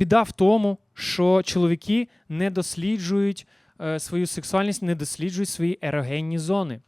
біда в тому, що чоловіки не досліджують е, свою сексуальність, не досліджують свої ерогенні зони.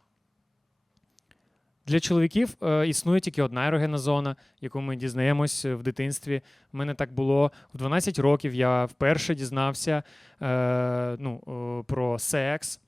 Для чоловіків е, існує тільки одна ерогенна зона, яку ми дізнаємось в дитинстві. У мене так було в 12 років. Я вперше дізнався е, ну, е, про секс,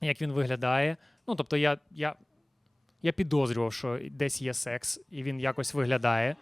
як він виглядає. Ну, тобто, я, я, я підозрював, що десь є секс, і він якось виглядає.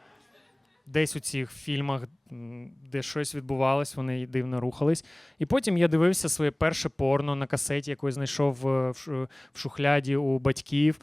Десь у цих фільмах, де щось відбувалось, вони дивно рухались. І потім я дивився своє перше порно на касеті, яку я знайшов в шухляді у батьків.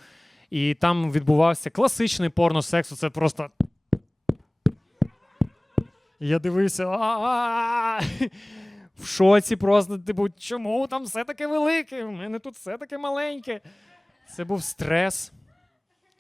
І там відбувався класичний порно сексу. Це просто. Я дивився. В шоці просто, типу, чому там все таке велике? У мене тут все таке маленьке. Це був стрес.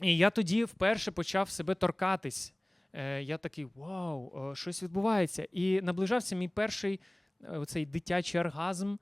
І я тоді вперше почав себе торкатись. Е, я такий вау, е, щось відбувається. І наближався мій перший е, оцей дитячий оргазм.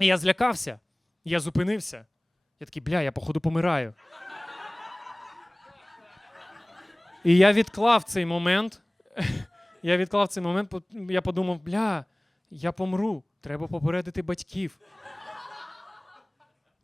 І я злякався. Я зупинився. Я такий, бля, я походу помираю. І я відклав цей момент. Я відклав цей момент, я подумав, бля, я помру. Треба попередити батьків.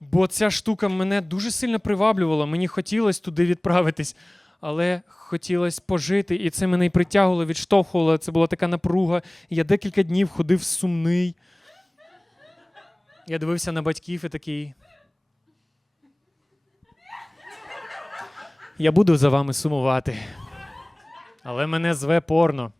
Бо ця штука мене дуже сильно приваблювала. Мені хотілося туди відправитись, але хотілося пожити, і це мене і притягувало, відштовхувало. Це була така напруга. Я декілька днів ходив сумний. Я дивився на батьків і такий. Я буду за вами сумувати. Але мене зве порно.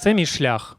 Це мій шлях.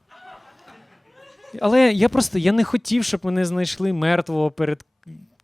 Але я просто я не хотів, щоб мене знайшли мертвого перед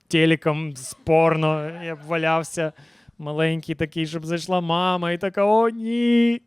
телеком з порно. Я б валявся маленький такий, щоб зайшла мама і така: о, ні.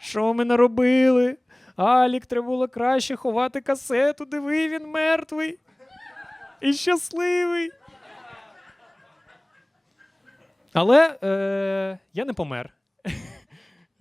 Що ми наробили? Алік, треба було краще ховати касету, диви, він мертвий. І щасливий. Але е, я не помер.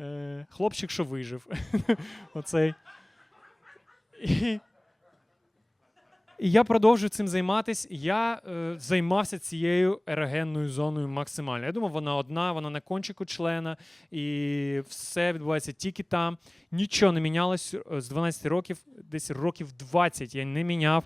Е, хлопчик, що вижив. Оцей. І, і я продовжую цим займатися. Я е, займався цією ерогенною зоною максимально. Я думав, вона одна, вона на кончику члена, і все відбувається тільки там. Нічого не мінялось е, з 12 років, десь років 20 я не міняв.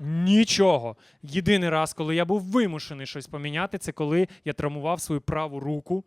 Нічого. Єдиний раз, коли я був вимушений щось поміняти, це коли я травмував свою праву руку.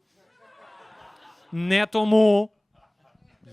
Не тому.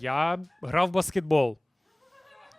Я грав в баскетбол.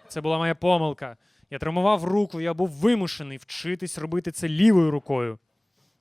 Це була моя помилка. Я травмував руку, я був вимушений вчитись робити це лівою рукою.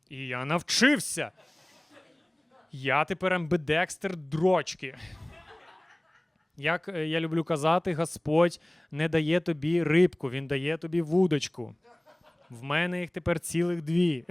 І я навчився. Я тепер амбидекстер дрочки. Як е, я люблю казати, Господь не дає тобі рибку, він дає тобі вудочку. В мене їх тепер цілих дві.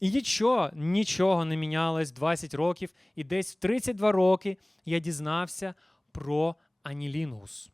І нічого, нічого не мінялось 20 років, і десь в 32 роки я дізнався про анілінгус.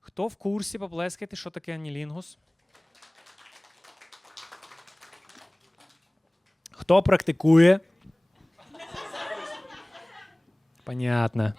Хто в курсі поплескайте, що таке анілінгус? Хто практикує? Понятно.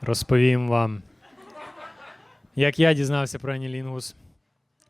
Розповім вам. Як я дізнався про анілінгус.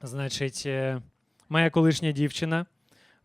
Значить, е, моя колишня дівчина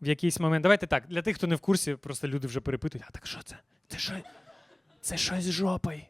в якийсь момент. Давайте так, для тих, хто не в курсі, просто люди вже перепитують, а так що це? Це що? Це щось з жопою.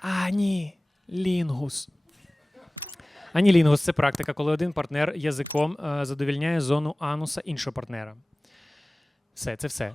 Ані лінгус. Анілінгус це практика, коли один партнер язиком е, задовільняє зону ануса іншого партнера. Все, це все.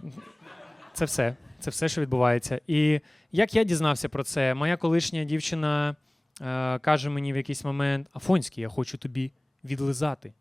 Це все. Це все, що відбувається. І як я дізнався про це, моя колишня дівчина е, каже мені в якийсь момент: Афонський, я хочу тобі відлизати.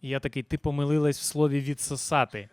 І я такий, ти помилилась в слові відсосати.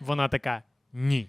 Вона така: ні.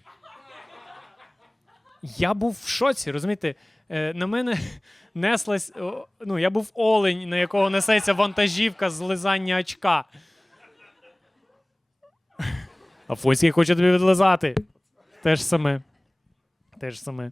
Я був в шоці, розумієте? Е, на мене неслась. Ну, я був олень, на якого несеться вантажівка з лизання очка. А Фоський хоче тобі відлизати. Те ж саме. Те ж саме.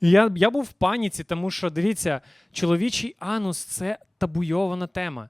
Я, я був в паніці, тому що дивіться, чоловічий анус це табуйована тема.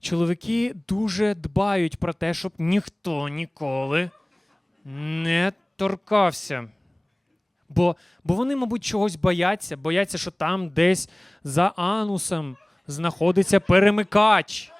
Чоловіки дуже дбають про те, щоб ніхто ніколи не торкався. Бо, бо вони, мабуть, чогось бояться, бояться, що там десь за анусом знаходиться перемикач.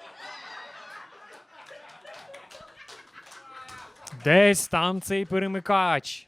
Десь там цей перемикач.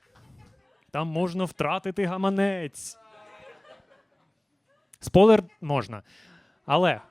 Там можна втратити гаманець. Спойлер можна. Але.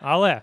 Але.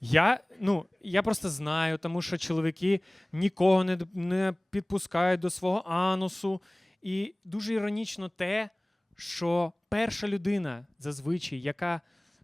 Я, ну, я просто знаю, тому що чоловіки нікого не, не підпускають до свого анусу. І дуже іронічно те, що перша людина зазвичай, яка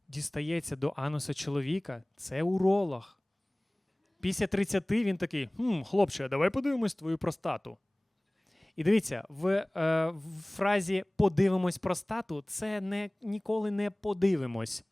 дістається до ануса чоловіка, це уролог. Після 30 він такий: хм, хлопче, давай подивимось твою простату. І дивіться, в, е, в фразі подивимось простату це не, ніколи не подивимось.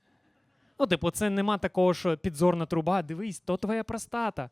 Ну, типу, це нема такого, що підзорна труба, дивись, то твоя простата.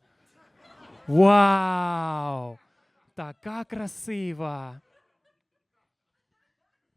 Вау! Така красива!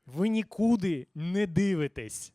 Ви нікуди не дивитесь.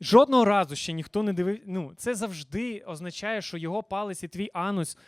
Жодного разу ще ніхто не дивив. Ну, це завжди означає, що його палець і твій анус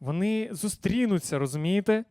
вони зустрінуться, розумієте?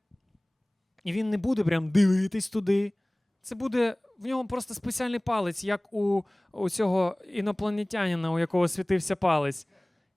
І він не буде прям дивитись туди. Це буде в ньому просто спеціальний палець, як у, у цього інопланетянина, у якого світився палець.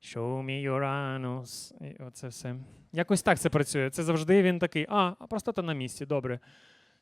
Show me your anus. І оце все. Якось так це працює. Це завжди він такий, а, а простата на місці, добре.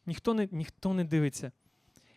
Ніхто не, ніхто не дивиться.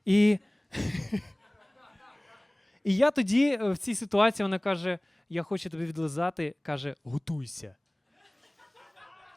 І, і я тоді е, в цій ситуації вона каже: Я хочу тобі відлизати, каже, готуйся.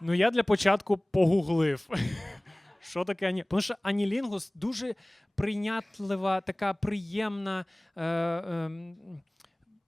Ну, я для початку погуглив. Що таке ані? Тому що анілінгус дуже прийнятлива, така приємна, е, ем,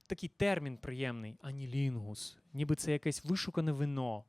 такий термін приємний. Анілінгус. Ніби це якесь вишукане вино.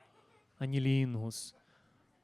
Анілінгус.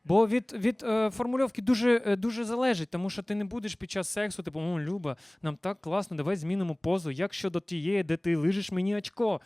Бо від, від е, формульовки дуже, е, дуже залежить, тому що ти не будеш під час сексу, типу, о, Люба, нам так класно, давай змінимо позу. Як щодо тієї, де ти лижеш мені очко?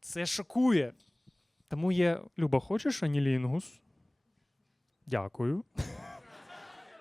Це шокує. Тому є, Люба, хочеш анілінгус? Дякую.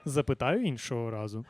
Запитаю іншого разу.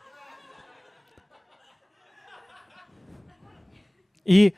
І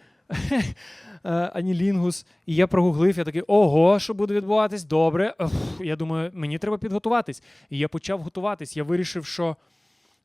е, анілінгус, і я прогуглив, я такий, ого, що буде відбуватись? Добре. Я думаю, мені треба підготуватись. І я почав готуватись. Я вирішив, що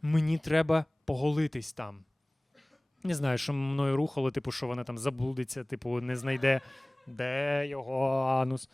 мені треба поголитись там. Не знаю, що мною рухало, типу, що вона там заблудиться, типу, не знайде, де його анус.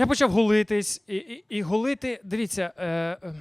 Я почав голитись, і, і, і голити, дивіться, е, е,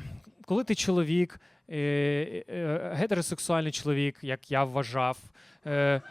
коли ти чоловік, е, е, гетеросексуальний чоловік, як я вважав, е,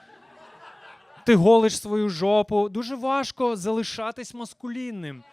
ти голиш свою жопу, дуже важко залишатись маскулінним.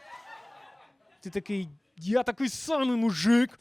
Ти такий, я такий самий мужик,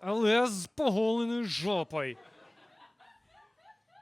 але з поголеною жопою.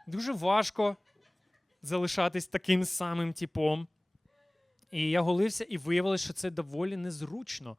Дуже важко залишатись таким самим типом. І я голився, і виявилося, що це доволі незручно.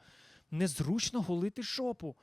Незручно голити жопу.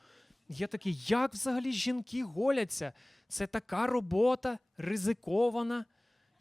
Я такий, як взагалі жінки голяться? Це така робота ризикована.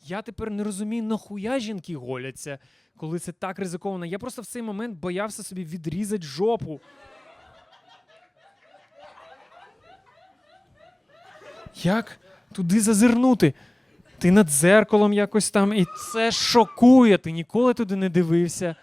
Я тепер не розумію, нахуя жінки голяться, коли це так ризиковано. Я просто в цей момент боявся собі відрізати жопу. Як туди зазирнути? Ти над дзеркалом якось там, і це шокує. Ти ніколи туди не дивився.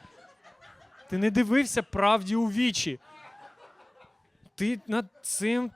Ти не дивився правді у вічі. Ти над цим.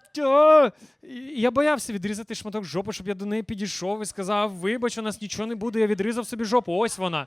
Я боявся відрізати шматок жопи, щоб я до неї підійшов і сказав: вибач, у нас нічого не буде, я відрізав собі жопу. Ось вона.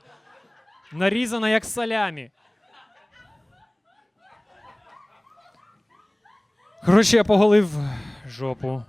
Нарізана як салямі. Коротше, я поголив жопу.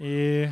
І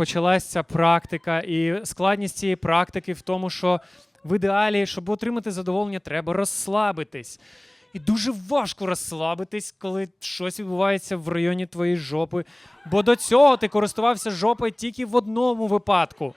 почалась ця практика. І складність цієї практики в тому, що в ідеалі, щоб отримати задоволення, треба розслабитись. І дуже важко розслабитись, коли щось відбувається в районі твоєї жопи. Бо до цього ти користувався жопою тільки в одному випадку.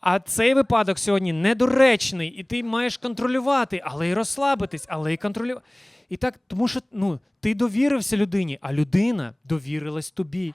А цей випадок сьогодні недоречний, і ти маєш контролювати, але й розслабитись, але й контролювати. І так, тому що ну, ти довірився людині, а людина довірилась тобі.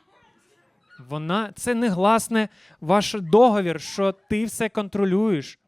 Вона це негласне ваш договір, що ти все контролюєш,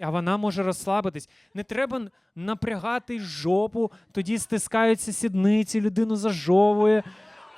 а вона може розслабитись. Не треба напрягати жопу, тоді стискаються сідниці, людину зажовує.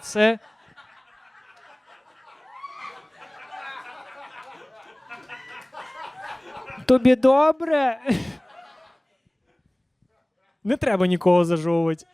Це. Тобі добре? Не треба нікого зажовувати.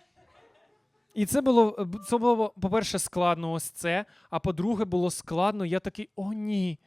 І це було, це було, по-перше, складно ось це, а по-друге, було складно. Я такий, о, ні.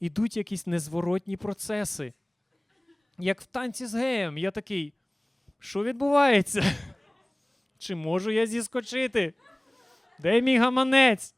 Ідуть якісь незворотні процеси. як в танці з геєм. Я такий, що відбувається? Чи можу я зіскочити? Де мій гаманець?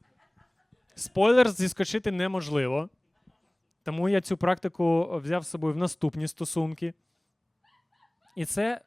Спойлер, зіскочити неможливо. Тому я цю практику взяв з собою в наступні стосунки. І це.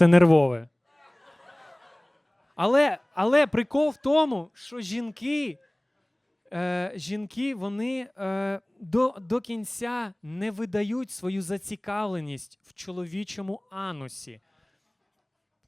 Це нервове. Але, але прикол в тому, що жінки, е, жінки вони е, до, до кінця не видають свою зацікавленість в чоловічому анусі.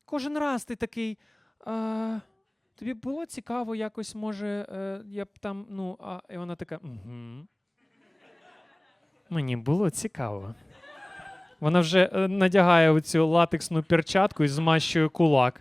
Кожен раз ти такий. Е, тобі було цікаво, якось, може, е, я б там, ну, а і вона така. Угу. Мені було цікаво. Вона вже е, надягає цю латексну перчатку і змащує кулак.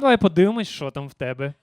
Давай подивимось, що там в тебе.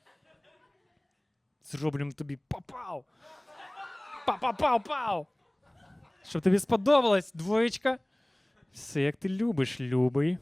Зроблю тобі пау-пау. Па-па-пау-пау. Щоб тобі сподобалась двоєчка. Все, як ти любиш, любий.